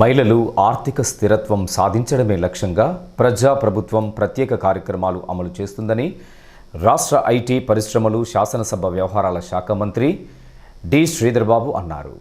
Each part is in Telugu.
మహిళలు ఆర్థిక స్థిరత్వం సాధించడమే లక్ష్యంగా ప్రజా ప్రభుత్వం ప్రత్యేక కార్యక్రమాలు అమలు చేస్తుందని రాష్ట్ర ఐటీ పరిశ్రమలు శాసనసభ వ్యవహారాల శాఖ మంత్రి డి శ్రీధర్బాబు అన్నారు.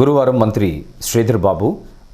గురువారం మంత్రి శ్రీధర్బాబు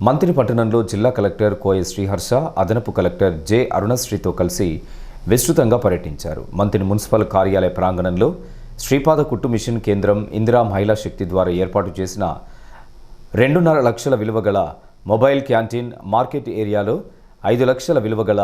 మంత్రి పట్టణంలో జిల్లా కలెక్టర్ కోయ శ్రీహర్ష అదనపు కలెక్టర్ జె అరుణశ్రీతో కలిసి విస్తృతంగా పర్యటించారు. మంత్రి మున్సిపల్ కార్యాలయ ప్రాంగణంలో శ్రీపాద కుట్టు మిషన్ కేంద్రం ఇందిరా మహిళా శక్తి ద్వారా ఏర్పాటు చేసిన రెండున్నర లక్షల విలువ గల మొబైల్ క్యాంటీన్ మార్కెట్ ఏరియాలో ఐదు లక్షల విలువ గల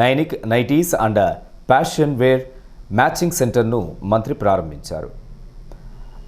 Nainik nighties and fashion wear matching సెంటర్ను మంత్రి ప్రారంభించారు.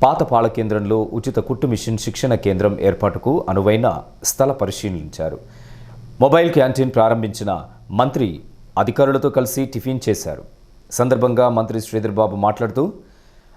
పాత పాల కేంద్రంలో ఉచిత కుట్టు మిషన్ శిక్షణ కేంద్రం ఏర్పాటుకు అనువైన స్థల పరిశీలించారు. మొబైల్ క్యాంటీన్ ప్రారంభించిన మంత్రి అధికారులతో కలిసి టిఫిన్ చేశారు. సందర్భంగా మంత్రి శ్రీధర్బాబు మాట్లాడుతూ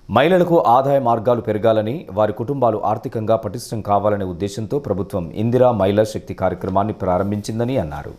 మహిళలకు ఆదాయ మార్గాలు పెరగాలని వారి కుటుంబాలు ఆర్థికంగా పటిష్టం కావాలనే ఉద్దేశంతో ప్రభుత్వం ఇందిరా మహిళా శక్తి కార్యక్రమాన్ని ప్రారంభించిందని అన్నారు.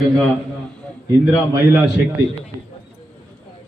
ముఖ్యంగా ఇందిరా మహిళా శక్తి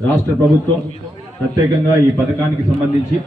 రాష్ట్ర ప్రభుత్వం ప్రత్యేకంగా ఈ పథకానికి సంబంధించి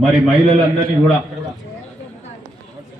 మరి మహిళలందరినీ కూడా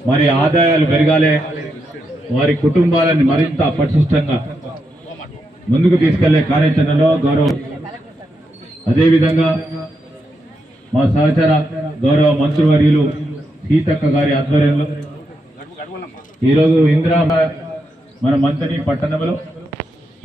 మరి ఆదాయాలు పెరగాలి వారి కుటుంబాలను మరింత పటిష్టంగా ముందుకు తీసుకెళ్ళే కార్యాచరణలో గౌరవం. అదేవిధంగా మా సహచర గౌరవ మంత్రివర్యులు సీతక్క గారి ఆధ్వర్యంలో. ఈరోజు ఇందిరా మన మంత్రి పట్టణంలో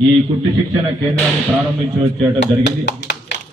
ఈ కుట్టు శిక్షణ కేంద్రాన్ని ప్రారంభించవచ్చడం జరిగింది.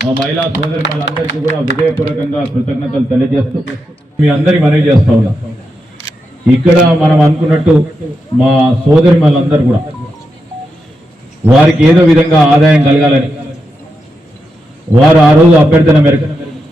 మా మహిళా సోదరి వాళ్ళందరికీ కూడా హృదయపూర్వకంగా కృతజ్ఞతలు తెలియజేస్తూ మీ అందరి మనవి చేస్తా ఉన్నా. ఇక్కడ మనం అనుకున్నట్టు మా సోదరి వాళ్ళందరూ కూడా వారికి ఏదో విధంగా ఆదాయం కలగాలని వారు ఆ రోజు అభ్యర్థన మేరకు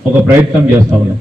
ఒక ప్రయత్నం చేస్తూ ఉన్నాం.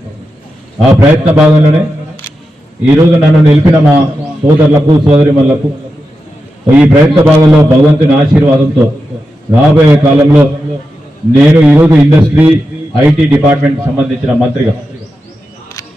ఆ ప్రయత్న భాగంలోనే ఈ రోజు నన్ను నిలిపిన మా సోదరులకు సోదరిమల్లకు ఈ ప్రయత్న భాగంలో భగవంతుని ఆశీర్వాదంతో రాబోయే కాలంలో నేను ఈరోజు ఇండస్ట్రీ ఐటీ డిపార్ట్మెంట్ సంబంధించిన మంత్రిగా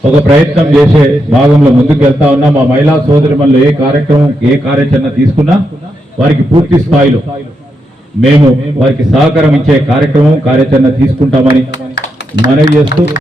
ఒక ప్రయత్నం చేసే భాగంలో ముందుకు వెళ్తా ఉన్నా మా మహిళా సోదరిమల్లు ఏ కార్యక్రమం ఏ కార్యాచరణ తీసుకున్నా వారికి పూర్తి స్థాయిలో మేము వారికి సహకారం ఇచ్చే కార్యక్రమం కార్యాచరణ తీసుకుంటామని మనవి చేస్తూ